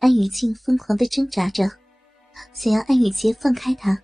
安雨静疯狂的挣扎着，想要安雨洁放开他，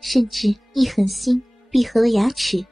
甚至一狠心闭合了牙齿，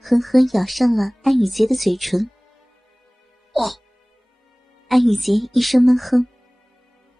狠狠咬上了安雨洁的嘴唇。哦！安雨洁一声闷哼，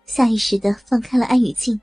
下意识的放开了安雨静，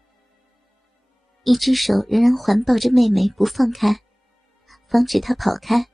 一只手仍然环抱着妹妹不放开，防止她跑开。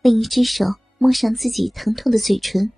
另一只手摸上自己疼痛的嘴唇，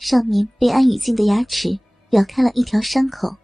上面被安雨静的牙齿咬开了一条伤口，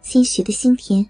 鲜血的腥甜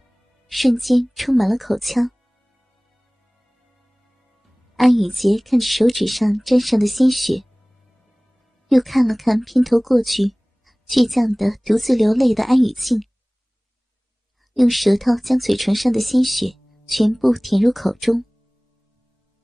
瞬间充满了口腔。安雨洁看着手指上沾上的鲜血，又看了看偏头过去，倔强的独自流泪的安雨静，用舌头将嘴唇上的鲜血全部舔入口中。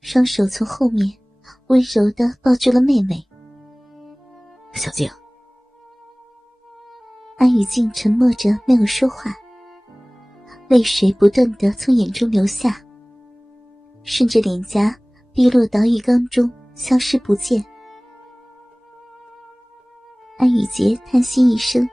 双手从后面温柔的抱住了妹妹。小静，安雨静沉默着没有说话，泪水不断的从眼中流下，顺着脸颊滴落到浴缸中，消失不见。安雨洁叹息一声，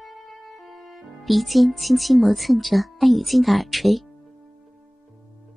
鼻尖轻轻磨蹭着安雨静的耳垂。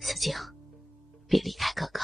小静，别离开哥哥。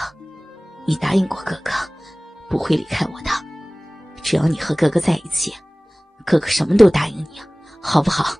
你答应过哥哥，不会离开我的。只要你和哥哥在一起，哥哥什么都答应你，好不好？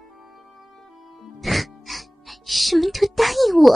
什么都答应我？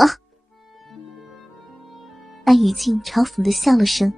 安雨静嘲讽的笑了声。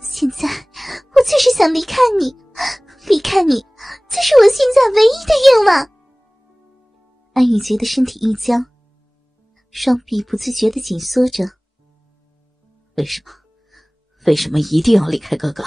现在我就是想离开你，离开你就是我现在唯一的愿望。安雨洁的身体一僵，双臂不自觉的紧缩着。为什么？为什么一定要离开哥哥？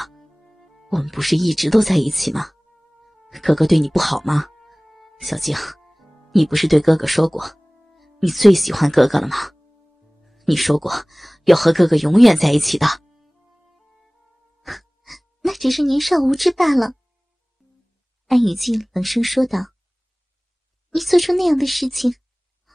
我们不是一直都在一起吗？哥哥对你不好吗？小静，你不是对哥哥说过，你最喜欢哥哥了吗？你说过要和哥哥永远在一起的。那只是年少无知罢了。安雨静冷声说道：“你做出那样的事情，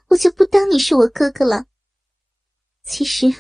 我就不当你是我哥哥了。其实……”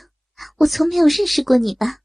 我从没有认识过你吧？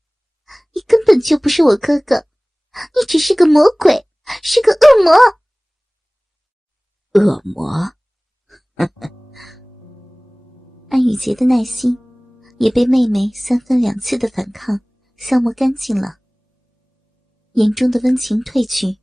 你根本就不是我哥哥，你只是个魔鬼，是个恶魔。恶魔。安雨洁的耐心也被妹妹三番两次的反抗消磨干净了，眼中的温情褪去，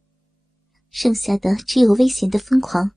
剩下的只有危险的疯狂。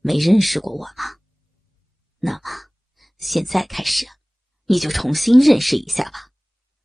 没认识过我吗？那么，现在开始。你就重新认识一下吧，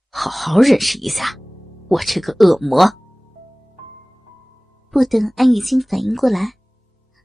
好好认识一下我这个恶魔。不等安雨静反应过来，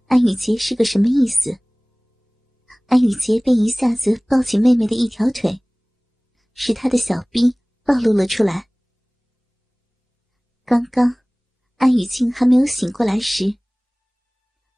安雨洁是个什么意思？安雨洁便一下子抱起妹妹的一条腿，使她的小臂暴露了出来。刚刚，安雨静还没有醒过来时，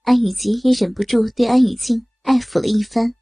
安雨洁也忍不住对安雨静爱抚了一番。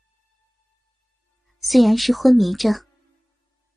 虽然是昏迷着，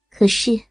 可是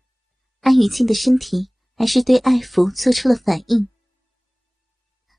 安雨静的身体还是对爱抚做出了反应，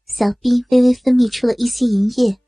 小臂微微分泌出了一些银液，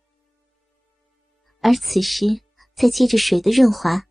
而此时再接着水的润滑，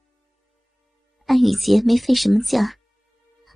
安雨洁没费什么劲儿，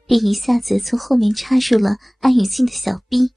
便一下子从后面插入了安雨静的小臂。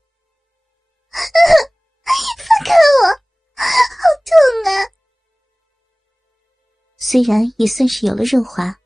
放开我，好痛啊！虽然也算是有了润滑，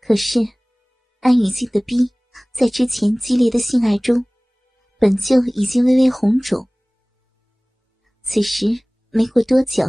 可是安雨静的逼在之前激烈的性爱中，本就已经微微红肿。此时没过多久，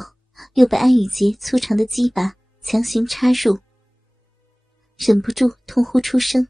又被安雨洁粗长的鸡巴强行插入，忍不住痛呼出声。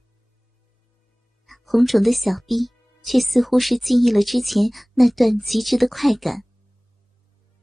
红肿的小臂却似乎是记忆了之前那段极致的快感，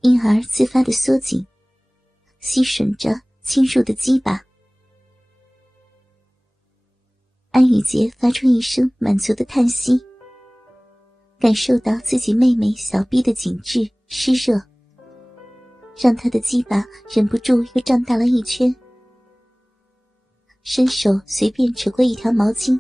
因而自发的缩紧。吸吮着侵入的鸡巴，安雨洁发出一声满足的叹息，感受到自己妹妹小臂的紧致湿热，让她的鸡巴忍不住又胀大了一圈。伸手随便扯过一条毛巾，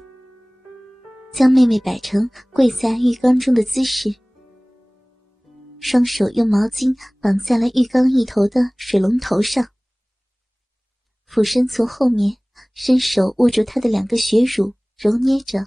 将妹妹摆成跪在浴缸中的姿势。双手用毛巾绑在了浴缸一头的水龙头上，俯身从后面伸手握住她的两个血乳，揉捏着。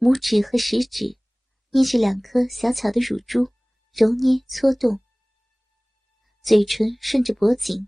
拇指和食指捏着两颗小巧的乳珠，揉捏搓动，嘴唇顺着脖颈，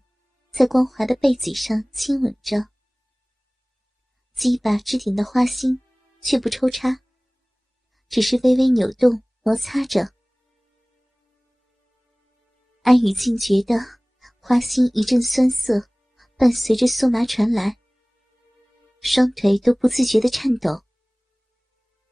在光滑的背脊上亲吻着。鸡巴支顶的花心却不抽插，只是微微扭动摩擦着。安雨静觉得花心一阵酸涩，伴随着酥麻传来，双腿都不自觉的颤抖。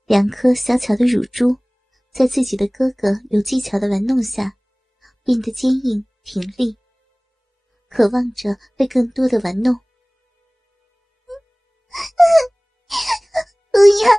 两颗小巧的乳珠，在自己的哥哥有技巧的玩弄下，变得坚硬挺立，渴望着被更多的玩弄。不要！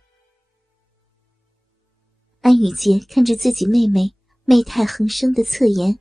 安雨洁看着自己妹妹媚态横生的侧颜，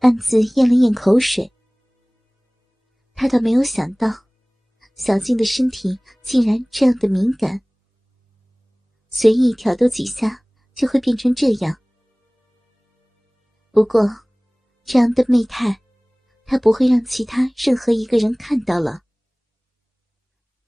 暗自咽了咽口水。他倒没有想到。小静的身体竟然这样的敏感，随意挑逗几下就会变成这样。不过，这样的媚态，他不会让其他任何一个人看到了。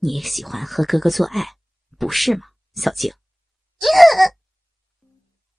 你也喜欢和哥哥做爱，不是吗，小静？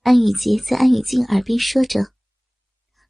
安雨洁在安雨静耳边说着，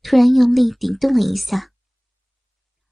突然用力顶动了一下。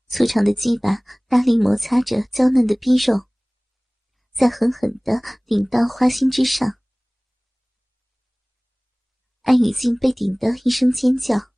粗长的鸡巴大力摩擦着娇嫩的逼肉，再狠狠的顶到花心之上。安雨静被顶得一声尖叫，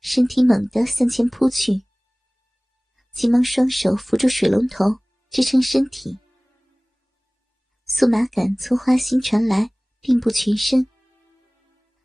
身体猛地向前扑去，急忙双手扶住水龙头支撑身体。酥麻感从花心传来，遍布全身，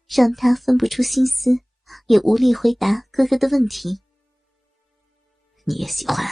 让他分不出心思，也无力回答哥哥的问题。你也喜欢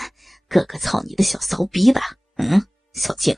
哥哥操你的小骚逼吧？嗯，小静，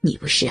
你不是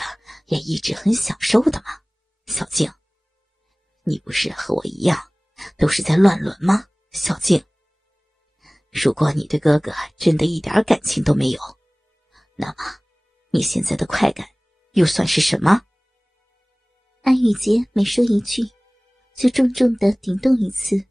也一直很享受的吗？小静，你不是和我一样，都是在乱伦吗？小静，如果你对哥哥真的一点感情都没有，那么你现在的快感又算是什么？安雨洁每说一句，就重重的顶动一次，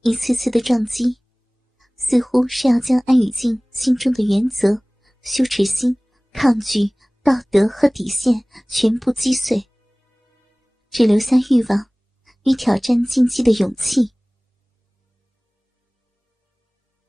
一次次的撞击。似乎是要将安雨静心中的原则、羞耻心、抗拒、道德和底线全部击碎，只留下欲望与挑战禁忌的勇气。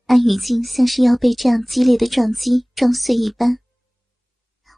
安雨静像是要被这样激烈的撞击撞碎一般，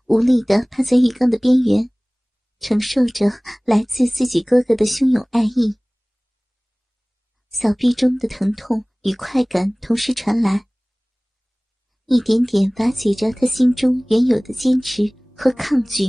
无力的趴在浴缸的边缘，承受着来自自己哥哥的汹涌爱意。小臂中的疼痛。与快感同时传来，一点点瓦解着他心中原有的坚持和抗拒。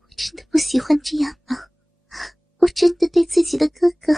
我真的不喜欢这样吗？我真的对自己的哥哥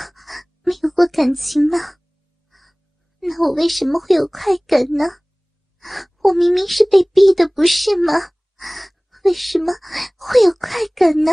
没有过感情吗？那我为什么会有快感呢？我明明是被逼的，不是吗？为什么会有快感呢？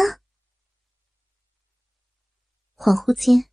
恍惚间。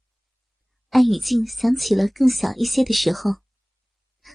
安雨静想起了更小一些的时候，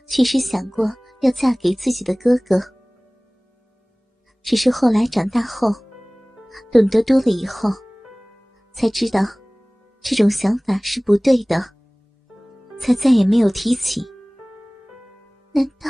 确实想过要嫁给自己的哥哥。只是后来长大后，懂得多了以后，才知道这种想法是不对的，才再也没有提起。难道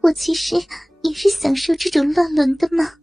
我其实也是享受这种乱伦的吗？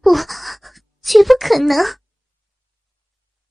不，绝不可能！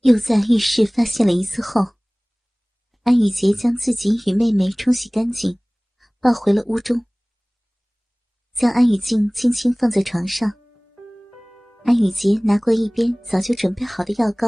又在浴室发现了一次后。安雨洁将自己与妹妹冲洗干净，抱回了屋中，将安雨静轻轻放在床上。安雨洁拿过一边早就准备好的药膏，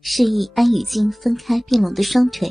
示意安雨静分开并拢的双腿。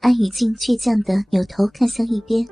安雨静倔强的扭头看向一边，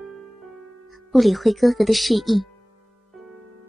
不理会哥哥的示意，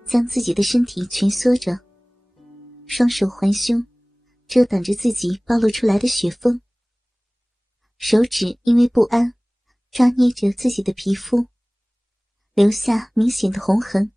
将自己的身体蜷缩着，双手环胸。遮挡着自己暴露出来的雪峰，手指因为不安，抓捏着自己的皮肤，留下明显的红痕。